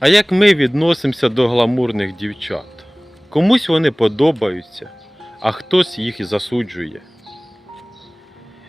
А як ми відносимося до гламурних дівчат? Комусь вони подобаються, а хтось їх засуджує.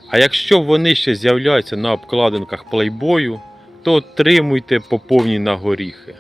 А якщо вони ще з'являються на обкладинках плейбою, то отримуйте по повній на горіхи.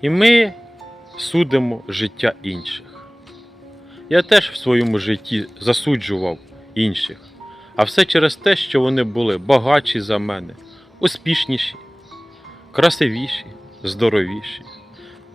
І ми судимо життя інших. Я теж в своєму житті засуджував інших, а все через те, що вони були багатші за мене, успішніші, красивіші, здоровіші.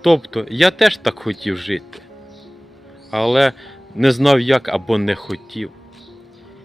Тобто я теж так хотів жити, але не знав як або не хотів.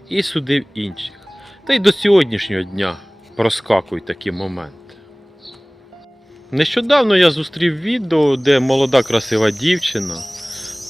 І судив інших. Та й до сьогоднішнього дня проскакують такі моменти. Нещодавно я зустрів відео, де молода красива дівчина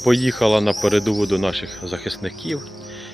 поїхала на передову до наших захисників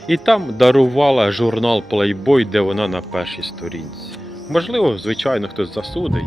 і там дарувала журнал Playboy, де вона на першій сторінці. Можливо, звичайно, хтось засудить.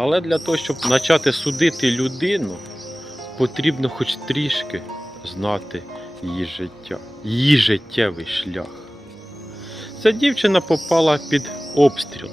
Але для того, щоб почати судити людину, потрібно хоч трішки знати її життя, її життєвий шлях. Ця дівчина попала під обстріл,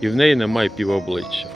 і в неї немає півобличчя.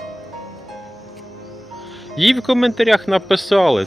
Їй в коментарях написали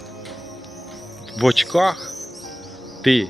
в очках ти.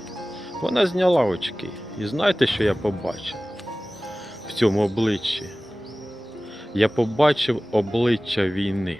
Вона зняла очки. І знаєте, що я побачив в цьому обличчі? Я побачив обличчя війни.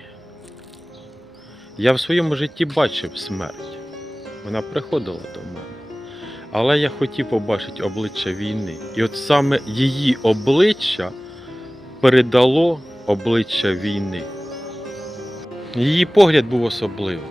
Я в своєму житті бачив смерть. Вона приходила до мене. Але я хотів побачити обличчя війни. І от саме її обличчя передало обличчя війни. Її погляд був особливим.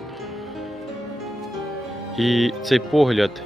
І цей погляд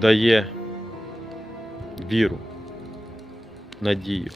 дає віру, надію,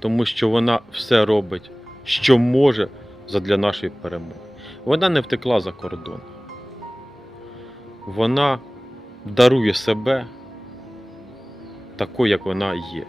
тому що вона все робить, що може задля нашої перемоги. Вона не втекла за кордон. Вона дарує себе такою, як вона є.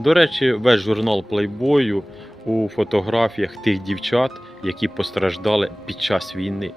До речі, весь журнал плейбою у фотографіях тих дівчат, які постраждали під час війни.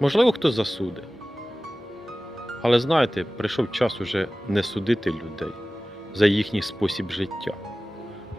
Можливо, хтось засудить. Але знаєте, прийшов час уже не судити людей за їхній спосіб життя.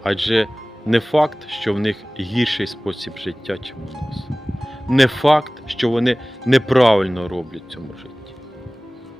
Адже не факт, що в них гірший спосіб життя, ніж у нас. Не факт, що вони неправильно роблять в цьому житті.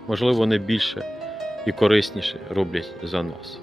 Можливо, вони більше і корисніше роблять за нас.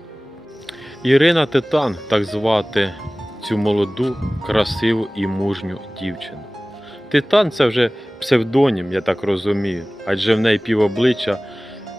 Ірина Титан, так звати цю молоду, красиву і мужню дівчину. Титан це вже псевдонім, я так розумію, адже в неї півобличчя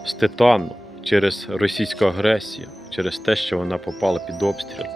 з титану через російську агресію, через те, що вона попала під обстріл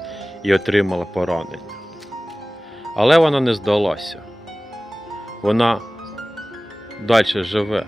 і отримала поранення. Але вона не здалася. Вона далі живе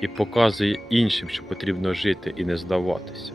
і показує іншим, що потрібно жити і не здаватися.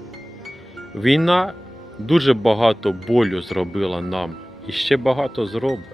Війна дуже багато болю зробила нам і ще багато зробить.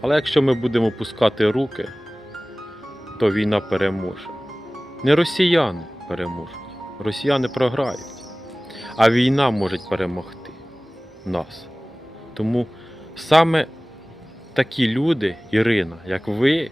Але якщо ми будемо пускати руки, то війна переможе. Не росіяни переможуть, росіяни програють, а війна може перемогти нас. Тому саме такі люди, Ірина, як ви,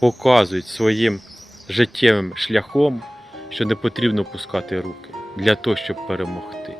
показують своїм життєвим шляхом, що не потрібно пускати руки для того, щоб перемогти.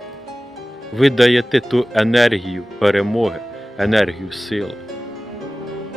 Ви даєте ту енергію перемоги, енергію сили.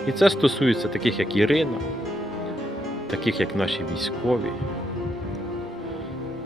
І це стосується таких, як Ірина, таких, як наші військові,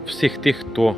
всіх тих, хто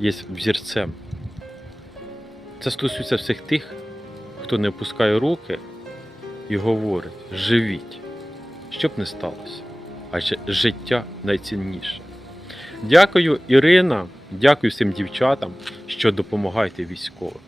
є взірцем. Це стосується всіх тих, хто не опускає руки і говорить: живіть, що б не сталося, адже життя найцінніше. Дякую, Ірина, дякую всім дівчатам, що допомагаєте військовим.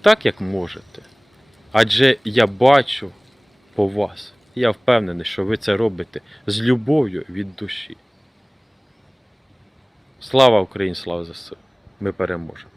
Так як можете. Адже я бачу по вас, я впевнений, що ви це робите з любов'ю від душі. Слава Україні, слава ЗСУ! Ми переможемо!